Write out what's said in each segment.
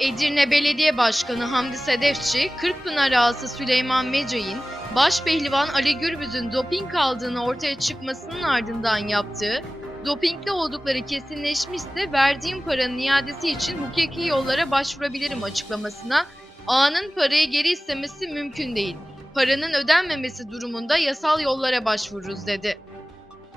Edirne Belediye Başkanı Hamdi Sedefçi, Kırkpınar ağası Süleyman Mecay'in baş pehlivan Ali Gürbüz'ün doping aldığını ortaya çıkmasının ardından yaptığı, dopingli oldukları kesinleşmişse verdiğim paranın iadesi için hukuki yollara başvurabilirim açıklamasına, ağanın parayı geri istemesi mümkün değil. Paranın ödenmemesi durumunda yasal yollara başvururuz dedi.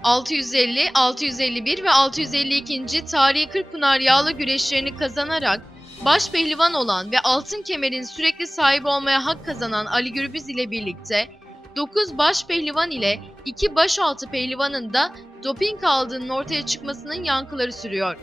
650, 651 ve 652. Tarihi Kırkpınar yağlı güreşlerini kazanarak baş pehlivan olan ve altın kemerin sürekli sahibi olmaya hak kazanan Ali Gürbüz ile birlikte 9 baş pehlivan ile 2 başaltı pehlivanın da doping aldığının ortaya çıkmasının yankıları sürüyor.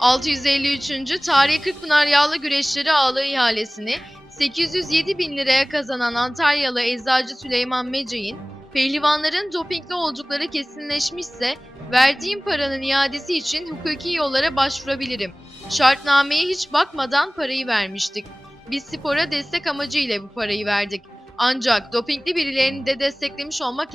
653. Tarihi Kırkpınar Yağlı Güreşleri Ağlı ihalesini 807 bin liraya kazanan Antalyalı eczacı Süleyman Mecay'in pehlivanların dopingli oldukları kesinleşmişse verdiğim paranın iadesi için hukuki yollara başvurabilirim. Şartnameye hiç bakmadan parayı vermiştik. Biz spora destek amacıyla bu parayı verdik. Ancak dopingli birilerini de desteklemiş olmak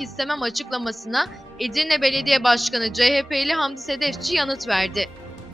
istemem açıklamasına Edirne Belediye Başkanı CHP'li Hamdi Sedefçi yanıt verdi.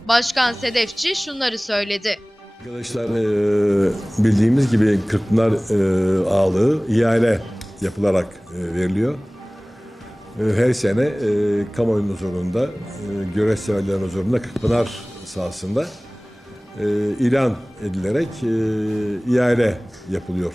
Başkan Sedefçi şunları söyledi. Arkadaşlar e, bildiğimiz gibi Kırkpınar e, ağlığı ihale yapılarak e, veriliyor. E, Her sene e, kamuoyunun huzurunda, e, görev severlerin huzurunda Kırkpınar sahasında e, ilan edilerek e, ihale yapılıyor.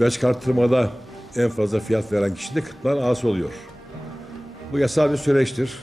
Ve çıkarttırmada en fazla fiyat veren kişi de Kırkpınar ağası oluyor. Bu yasal bir süreçtir.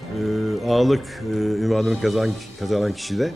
E, ağalık e, ünvanını kazanan, kazanan kişi de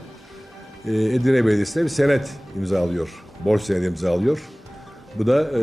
e, Edirne Belediyesi'ne bir senet imzalıyor. Borç senedi imzalıyor. Bu da e,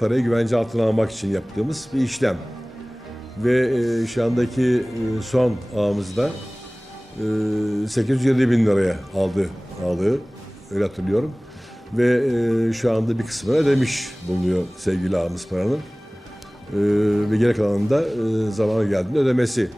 parayı güvence altına almak için yaptığımız bir işlem. Ve e, şu andaki e, son ağımızda e, 807 bin liraya aldı ağlığı. Öyle hatırlıyorum. Ve e, şu anda bir kısmını ödemiş bulunuyor sevgili ağamız paranın. Ve geri kalanında e, zamanı geldiğinde ödemesi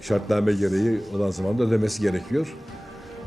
şartname gereği olan zamanda ödemesi gerekiyor.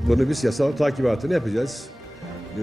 Bunu biz yasal takibatını yapacağız.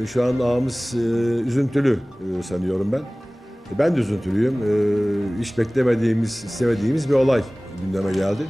Şu an ağamız e, üzüntülü sanıyorum ben. E, Ben de üzüntülüyüm. E, Hiç beklemediğimiz, istemediğimiz bir olay gündeme geldi.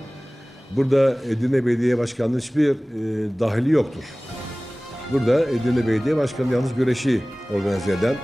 Burada Edirne Belediye Başkanı'nın hiçbir e, dahili yoktur. Burada Edirne Belediye Başkanı yalnız güreşi organize eden,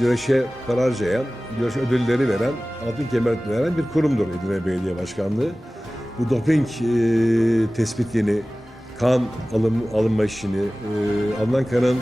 güreşe para harcayan, güreş ödülleri veren, altın kemer veren bir kurumdur Edirne Belediye Başkanlığı. Bu doping e, tespitini, kan alım, alınma işini, e, alınan kanın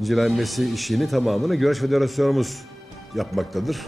incelenmesi işini tamamını Güreş Federasyonumuz yapmaktadır.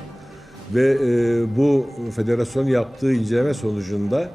Ve e, bu federasyon yaptığı inceleme sonucunda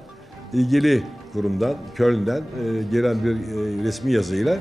ilgili kurumdan, Köln'den e, gelen bir e, resmi yazıyla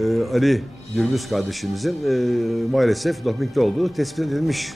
e, Ali Gürbüz kardeşimizin e, maalesef dopingde olduğu tespit edilmiş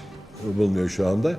bulunuyor şu anda.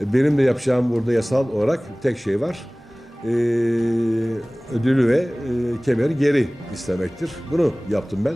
E, Benim de yapacağım burada yasal olarak tek şey var. E, ödülü ve e, kemeri geri istemektir. Bunu yaptım ben.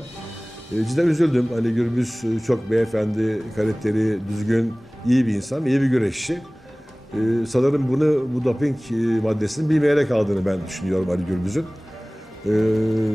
Cidden üzüldüm. Ali Gürbüz e, çok beyefendi, karakteri düzgün, iyi bir insan, iyi bir güreşçi. E, sanırım bunu bu doping e, maddesinin bilmeyerek aldığını ben düşünüyorum Ali Gürbüz'ün.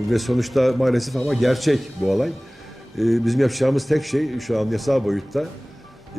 Ve sonuçta maalesef ama gerçek bu olay. Bizim yapacağımız tek şey şu an yasal boyutta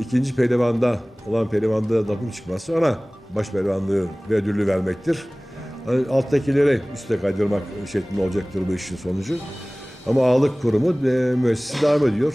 ikinci pehlivanda olan pehlivanda doping çıkması ona baş pehlivanlığı ve ödülü vermektir. Yani alttakileri üste kaydırmak şeklinde olacaktır bu işin sonucu. Ama ağlık kurumu e, müessesi devam ediyor.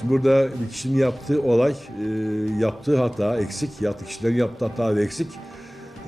Şimdi burada bir kişinin yaptığı olay, e, yaptığı hata eksik, yaptığı kişilerin yaptığı hata ve eksik.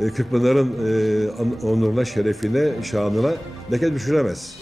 E, Kırkpınar'ın e, onuruna, şerefine, şanına leke düşüremez.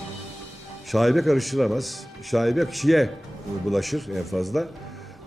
Şaibe karıştıramaz. Şaibe kişiye e, bulaşır en fazla.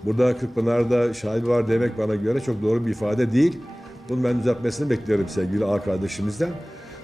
Burada Kırkpınar'da şaibe var demek bana göre çok doğru bir ifade değil. Bunu ben düzeltmesini beklerim sevgili A kardeşimizden.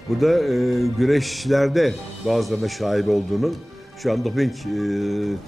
Burada e, güreşçilerde bazılarına şaibe olduğunu şu an doping e,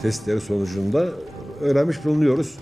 testleri sonucunda öğrenmiş bulunuyoruz.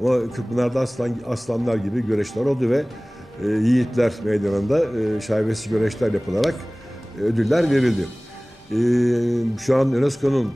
Ama Kırkpınar'da aslan, aslanlar gibi güreşler oldu ve e, yiğitler meydanında e, şaibesiz güreşler yapılarak e, ödüller verildi. E, şu an UNESCO'nun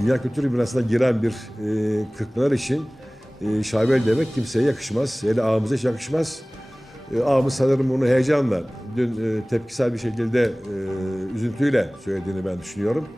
Dünya Kültür Mirası'na giren bir e, Kırkpınar için e, şaibeli demek kimseye yakışmaz. Hele ağamıza hiç yakışmaz. E, ağamız sanırım bunu heyecanla, dün e, tepkisel bir şekilde e, üzüntüyle söylediğini ben düşünüyorum.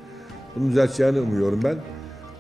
Bunu düzelteceğini umuyorum ben.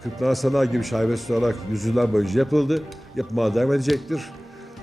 Kırkpınar Sanayi gibi şaibesiz olarak yüzyıllar boyunca yapıldı. Yapmaya devam edecektir.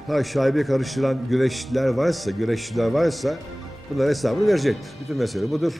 Ha şaibe karıştıran güreşçiler varsa, güreşçiler varsa bunların hesabını verecektir. Bütün mesele budur.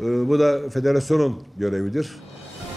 Ee, bu da federasyonun görevidir.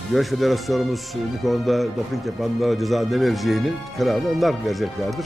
Güreş Federasyonumuz bu konuda doping yapanlara ceza ne vereceğini kararını onlar vereceklerdir.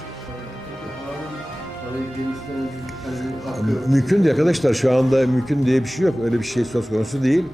Mümkün değil arkadaşlar. Şu anda mümkün diye bir şey yok. Öyle bir şey söz konusu değil.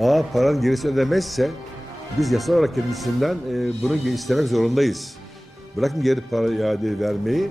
Aa paranın gerisi ödemezse biz yasal olarak kendisinden e, bunu istemek zorundayız. Bırakın geri para iade vermeyi.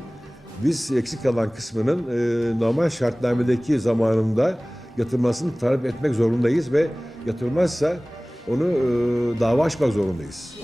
Biz eksik kalan kısmının e, normal şartnamedeki zamanında yatırmasını talep etmek zorundayız ve yatırmazsa onu e, dava açmak zorundayız.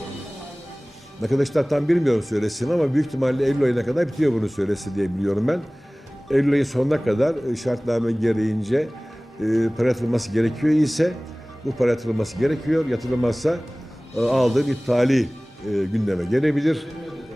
Arkadaşlar tam bilmiyorum süresini ama büyük ihtimalle Eylül ayına kadar bitiyor bunun süresi diye biliyorum ben. Eylül ayı sonuna kadar e, şartname gereğince e, para yatırılması gerekiyor ise bu para yatırılması gerekiyor. Yatırılmazsa e, aldığı iptali e, gündeme gelebilir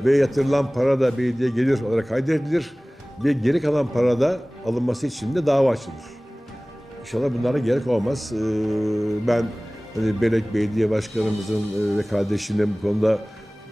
ve yatırılan para da belediye gelir olarak kaydedilir ve geri kalan para da alınması için de dava açılır. İnşallah bunlara gerek olmaz. Ee, Ben hani Belek Belediye Başkanımızın e, ve kardeşinin bu konuda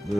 e,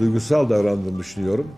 duygusal davrandığını düşünüyorum.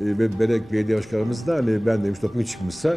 E, ve Belek Belediye Başkanımız da hani ben demiş topun çıkmışsa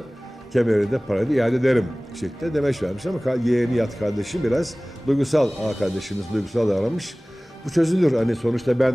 kemeri de parayı da iade ederim şeklinde demeç vermiş ama yeğeni yat kardeşi biraz duygusal ağa kardeşimiz duygusal davranmış. Bu çözülür. Hani sonuçta ben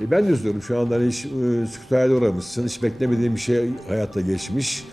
e, ben de üzülüyorum. Şu anda hani hiç e, sekreterliğe uğramışsın. Hiç beklemediğim bir şey hayatta geçmiş.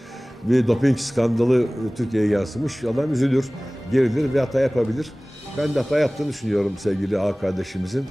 Bir doping skandalı e, Türkiye'ye yansımış. Adam üzülür, gerilir ve hata yapabilir. Ben de hata yaptığını düşünüyorum sevgili ağa kardeşimizin.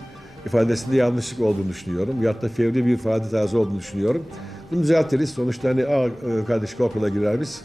İfadesinde yanlışlık olduğunu düşünüyorum. Ya da fevri bir ifade tarzı olduğunu düşünüyorum. Bunu düzeltiriz. Sonuçta hani ağa e, kardeş korkula girer biz.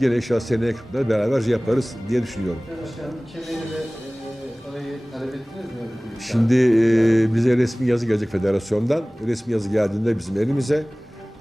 Yine inşallah seneye kadar beraber yaparız diye düşünüyorum. Başkanım kemeri ve e, parayı talep ettiniz mi? Şimdi e, bize resmi yazı gelecek federasyondan. Resmi yazı geldiğinde bizim elimize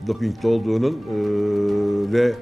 dopingde olduğunun e, ve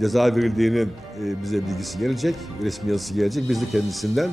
ceza verildiğinin e, bize bilgisi gelecek. Resmi yazısı gelecek. Biz de kendisinden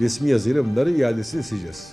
resmi yazıyla bunları iadesini isteyeceğiz.